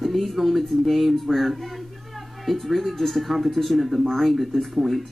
these moments in games where it's really just a competition of the mind at this point.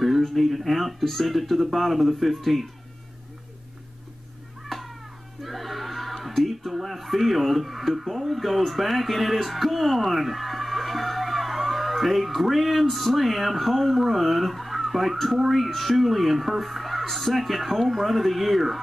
Bears need an out to send it to the bottom of the 15th. Deep to left field. DeBold goes back and it is gone. A grand slam home run by Tori Schullian, her second home run of the year.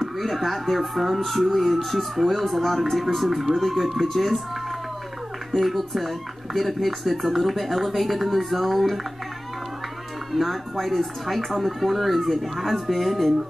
Great at bat there from Schullian. She spoils a lot of Dickerson's really good pitches. Able to get a pitch that's a little bit elevated in the zone, not quite as tight on the corner as it has been, and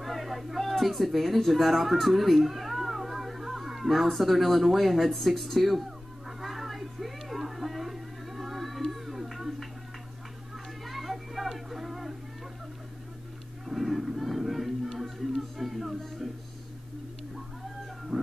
takes advantage of that opportunity. Now Southern Illinois ahead 6-2.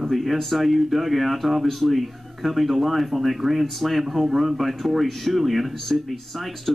The SIU dugout obviously coming to life on that grand slam home run by Tori Schullian. Sydney Sykes to the